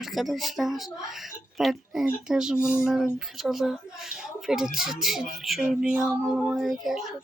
Arkadaşlar ben Ender Mırların kralı Ferit'in köyünü yağmalamaya geldim.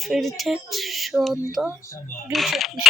Ferit şu anda göç etmiş.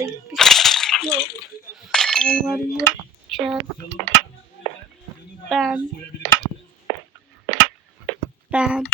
Yere gitmiş. Yok. Onlar yokken ben ben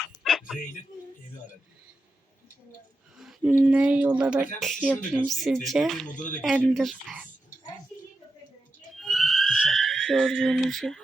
ne olarak yapayım sizce? Ender Gördüğünüz gibi.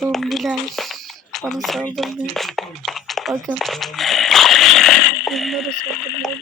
Zombiler bana saldırmıyor. Bakın. Bunlara saldırmıyor.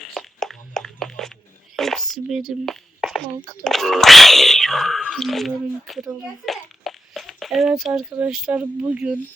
Hepsi benim arkadaşlarım. Bunların kralı. Evet arkadaşlar bugün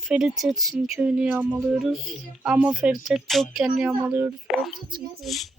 Feritet'in köyünü yağmalıyoruz. Ama Feritet yokken yağmalıyoruz. Feritet'in köyünü.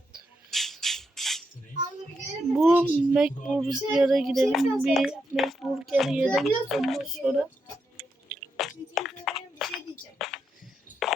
Bu McBurger'a gidelim. Bir McBurger yiyelim. Ondan sonra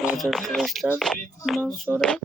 evet arkadaşlar. Bundan sonra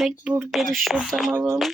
McBurger'i şuradan alalım.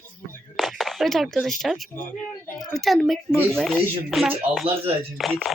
Evet arkadaşlar. Bir tane. Geç Beyciğim Hemen.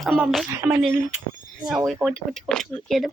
Tamamdır. Hemen yiyelim. Ya, oy, oy, oy, oy, Yedim.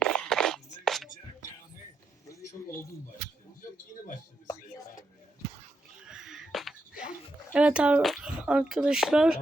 Evet ar- arkadaşlar.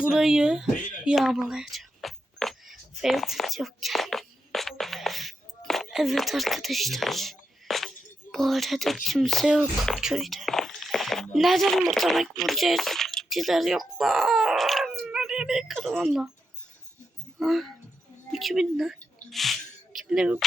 Burayı yağmalayacağım. Ferit yokken. Evet arkadaşlar. Bu arada kimse yok köyde. Neden burada McBurger'ciler yoklar? Nereye bir karavanla? Ha? Bu kimin lan? Kimin evi bu?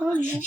Lan bu?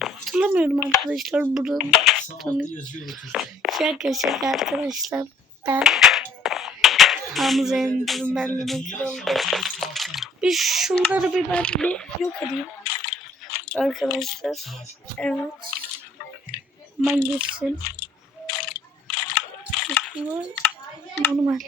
Hatırlamıyorum arkadaşlar buranın. Şaka şaka arkadaşlar. Ben Hamza Ender'in benliğine kralı. Bir şunları bir ben bir yok edeyim. Arkadaşlar. Evet. Hemen geçsin. Normal.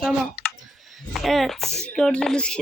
Tamam. Evet. Gördüğünüz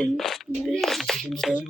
gibi kimse yok.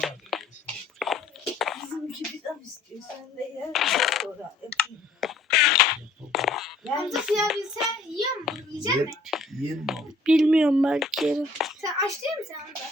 Sen. Bilmiyorum belki yerim. Sen aç değil Hamza?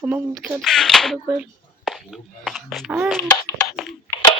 Tamam dikkat şöyle koyalım. Aa,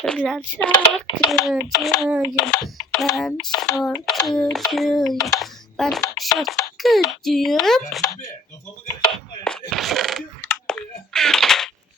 çok güzel şarkıcıyım. Ben şarkıcıyım. Ben şarkıcıyım.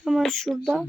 Hemen şurada.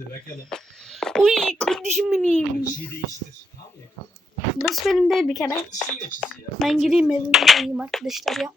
Uy kardeşim benim. Burası benim değil bir kere. Ben gireyim evime yiyeyim arkadaşlar ya.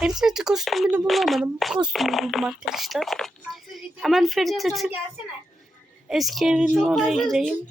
Ferit'in kostümünü bulamadım. Bu kostümü buldum arkadaşlar. Hemen gelsene. eski evinin oraya gideyim.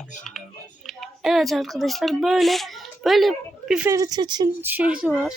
Evet arkadaşlar böyle böyle bir Ferit'in şehri var.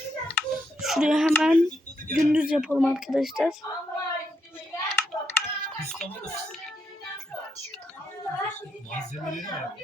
Şuraya hemen gündüz yapalım arkadaşlar.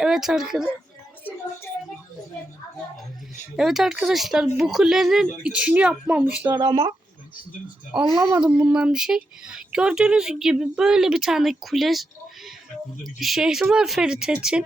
Evet arkadaşlar. Evet arkadaşlar bu kulenin içini yapmamışlar ama. Anlamadım bundan bir şey. Gördüğünüz gibi böyle bir tane kule şehri var Ferit'in.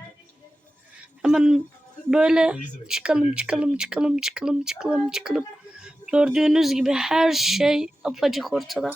Hemen böyle çıkalım çıkalım çıkalım çıkalım çıkalım çıkalım. Gördüğünüz gibi her şey apacık ortada.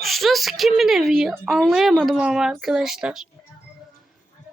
Şurası kimin evi? Anlayamadım ama arkadaşlar.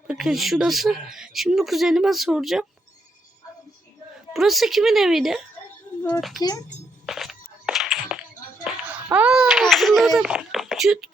Bakın şurası. Şimdi kuzenime soracağım. Burası kimin eviydi? Bakayım. Aa hatırladım. Kötü,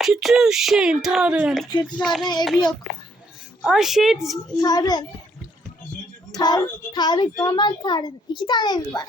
kötü şeyin Tarık'ın. Kötü Tarık'ın evi yok. Aa şey Tarık. Tarık, Tarık normal Tarık'ın. İki tane evi var.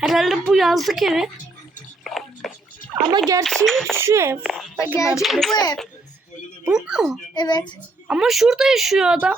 herhalde bu yazlık evi. Ama gerçeği şu ev. Bakın Gerçek bu arkadaşlar. ev. Bu mu? Evet. Ama şurada yaşıyor adam.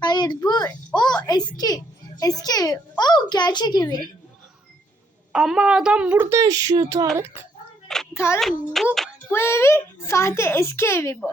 Hayır bu o eski. Eski evi. O gerçek evi. Ama adam burada yaşıyor Tarık. Tarık bu bu evi sahte eski evi bu.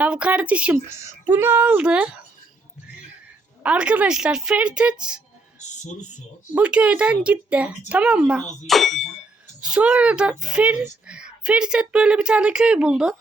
Ya kardeşim bunu aldı. Arkadaşlar Feritet Soru sor. bu köyden gitti. Tamam mı? Sonra da Ferit, Ferit böyle bir tane köy buldu.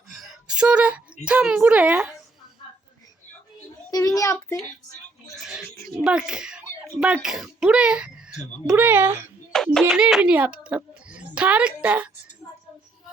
Sonra tam buraya Evini yaptı. bak bak buraya buraya yeni evini yaptı. Tarık da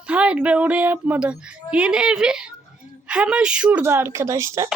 hayır be oraya yapmadı. Yeni evi hemen şurada arkadaşlar.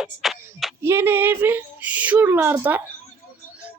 Yeni evi şuralarda.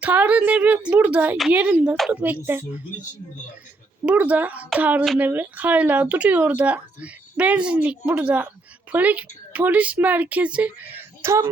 Tarık'ın evi burada yerinde. Dur bekle. Burada Tarık'ın evi hala duruyor orada. Benzinlik burada. Polis, polis merkezi tam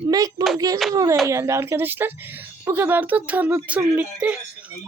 McBurger'in oraya geldi arkadaşlar. Bu kadar da tanıtım bitti.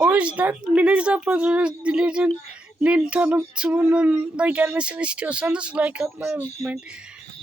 O yüzden Minajda Pazarı'nın tanıtımının da gelmesini istiyorsanız like atmayı unutmayın.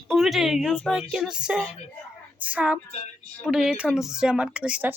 Bu videoya 100 like gelirse Sam burayı tanıtacağım arkadaşlar.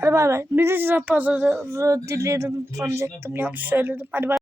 Hadi bay bay. Minajda Pazarı dilerini tanıyacaktım. Yanlış söyledim. Hadi bay